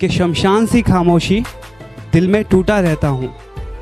कि शमशान सी खामोशी दिल में टूटा रहता हूँ।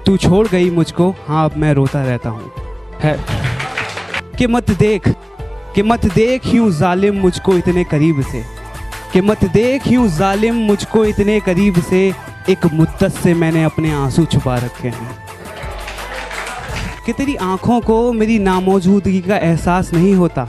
तू छोड़ गई मुझको हाँ अब मैं रोता रहता हूँ। है। कि मत देख, कि मत देख यूँ जालिम मुझको इतने करीब से। कि मत देख यूँ जालिम मुझको इतने करीब से, एक मुद्दत से मैंने अपने आँसू छुपा रखे हैं। कि तेरी आँखों को मेरी नामौजूदगी का एहसास नहीं होता।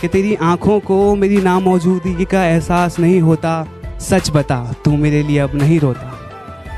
कि तेरी आँखों को मेरी नामौजूदगी का एहसास नहीं होता। सच बता, तू मेरे लिए अब नहीं रोता।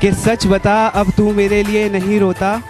कि सच बता, अब तू मेरे लिए नहीं रोता।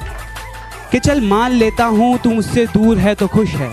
कि चल, मान लेता हूँ तू मुझसे दूर है तो खुश है।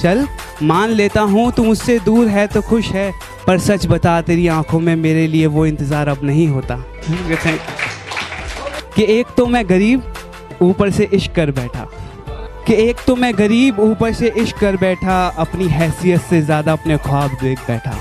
चल, मान लेता हूँ तू मुझसे दूर है तो खुश है। पर सच बता, तेरी आँखों में मेरे लिए वो इंतज़ार अब नहीं होता। कि एक तो मैं गरीब, ऊपर से इश्क कर बैठा। कि एक तो मैं गरीब, ऊपर से इश्क कर बैठा। अपनी हैसियत से ज़्यादा अपने ख्वाब देख बैठा।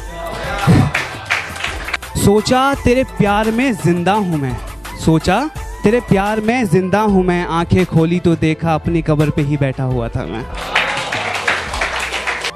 सोचा तेरे प्यार में ज़िंदा हूँ मैं। सोचा तेरे प्यार में ज़िंदा हूँ मैं। आँखें खोली तो देखा अपनी कब्र पे ही बैठा हुआ था मैं।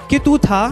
कि तू था,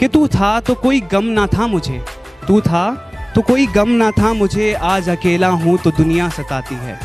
कि तू था तो कोई गम ना था मुझे। तू था तो कोई गम ना था मुझे। आज अकेला हूँ तो दुनिया सताती है।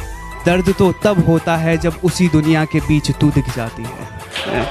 दर्द तो तब होता है जब उसी दुनिया के बीच तू दिख जाती है।